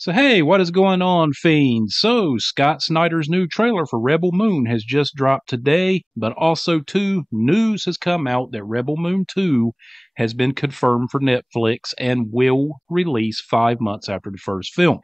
So, hey, what is going on, fiends? So, Zack Snyder's new trailer for Rebel Moon has just dropped today, but also, too, news has come out that Rebel Moon 2 has been confirmed for Netflix and will release five months after the first film.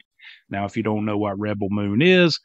Now, if you don't know what Rebel Moon is,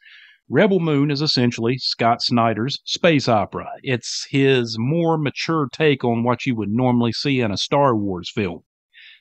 Rebel Moon is essentially Zack Snyder's space opera. It's his more mature take on what you would normally see in a Star Wars film.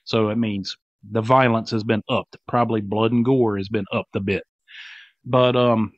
So it means the violence has been upped. Probably blood and gore has been upped a bit. But um,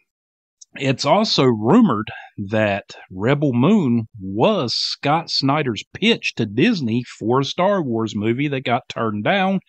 it's also rumored that Rebel Moon was Zack Snyder's pitch to Disney for a Star Wars movie that got turned down.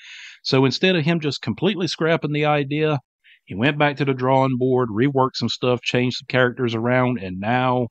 So instead of him just completely scrapping the idea, he went back to the drawing board, reworked some stuff, changed some characters around, and now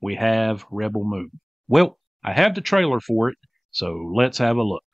we have Rebel Moon. Well, I have the trailer for it, so let's have a look.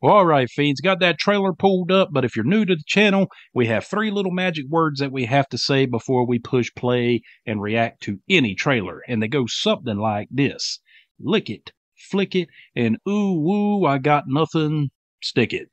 Well, all right, fiends, got that trailer pulled up, but if you're new to the channel, we have three little magic words that we have to say before we push play and react to any trailer, and they go something like this. Lick it, flick it, and ooh woo, I got nothing, stick it.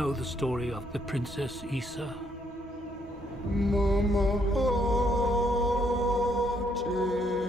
Know the story of the Princess Issa?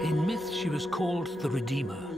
In myth, she was called the Redeemer.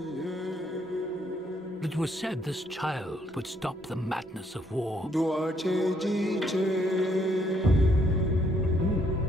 It was said this child would stop the madness of war.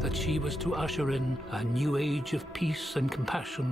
That she was to usher in a new age of peace and compassion.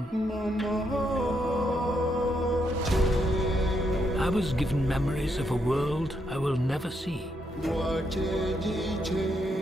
I was given memories of a world I will never see.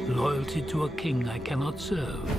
Loyalty to a king I cannot serve.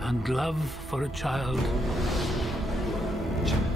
And love for a child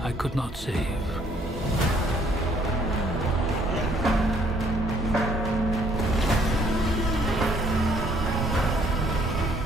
I could not save.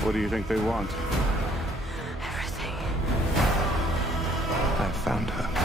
What do you think they want? Everything. I found her.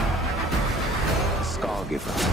The Scar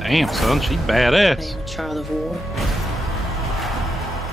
Damn, son, she badass. I'm a child of war.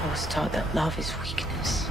I was taught that love is weakness.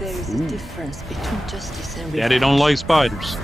There is a difference between justice and revenge. Daddy don't like spiders.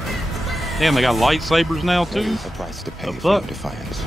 Damn, they got lightsabers now, too? is a price to pay The for defiance.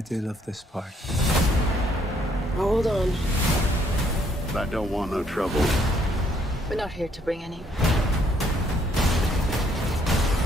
I do love this part. Hold on. I don't want no trouble. We're not here to bring any.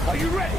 Are you ready?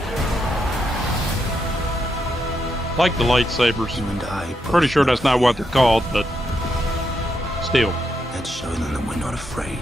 Like the lightsabers. You and I. Pretty sure that's not what they're called, but still. Let's show them that we're not afraid.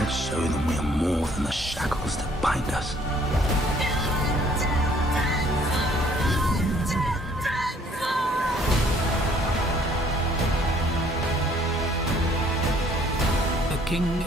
Let's show them we are more than the shackles that bind us.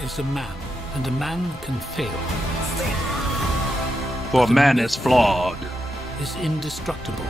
Is a man, and a man can fail. For man is flawed. Is indestructible.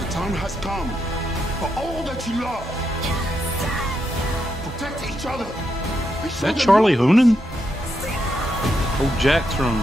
The time has come for all that you love. Protect each other. and Is that Charlie love. Hunnam? Old Jax from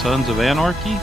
Sons of Anarchy?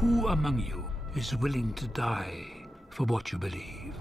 Who among you is willing to die for what you believe?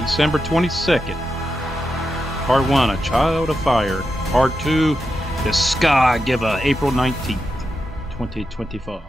December 22nd. Part 1, A Child of Fire. Part 2, The Scargiver, April 19th, 2024.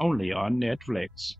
Only on Netflix.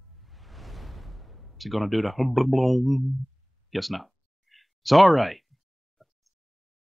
Is it going to do the? Guess not. It's alright.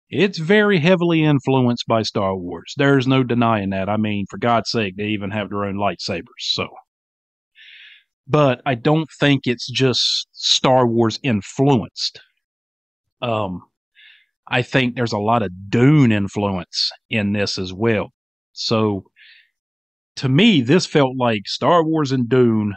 It's very heavily influenced by Star Wars. There's no denying that. I mean, for God's sake, they even have their own lightsabers, so but I don't think it's just Star Wars influenced. Um, I think there's a lot of Dune influence in this as well. So to me, this felt like Star Wars and Dune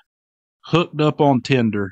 hooked up on Tinder,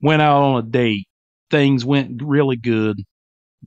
went out on a date. Things went really good.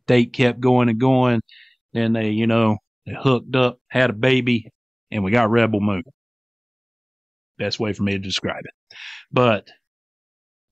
Date kept going and going. Then they, you know, they hooked up, had a baby, and we got Rebel Moon. Best way for me to describe it. But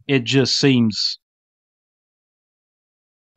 it just seems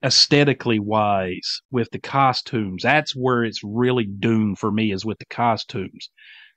aesthetically wise with the costumes. That's where it's really Dune for me is with the costumes.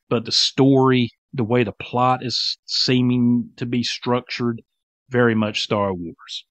But the story, the way the plot is seeming to be structured, very much Star Wars.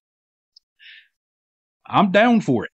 I'm down for it.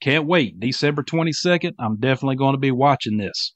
Can't wait. December 22nd, I'm definitely going to be watching this.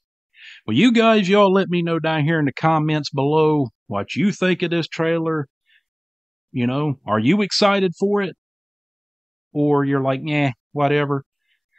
Well, you guys, y'all let me know down here in the comments below what you think of this trailer. You know, are you excited for it? Or you're like, yeah, whatever.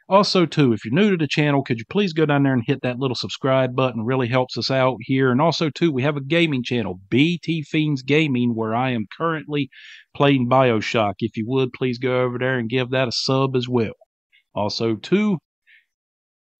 Also, too, if you're new to the channel, could you please go down there and hit that little subscribe button? Really helps us out here. And also, too, we have a gaming channel, BT Fiends Gaming, where I am currently playing Bioshock. If you would, please go over there and give that a sub as well. Also, too,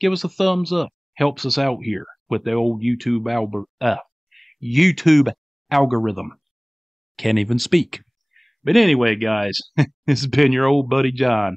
give us a thumbs up. Helps us out here with the old YouTube alber, uh, YouTube algorithm. Can't even speak. But anyway, guys, this has been your old buddy John,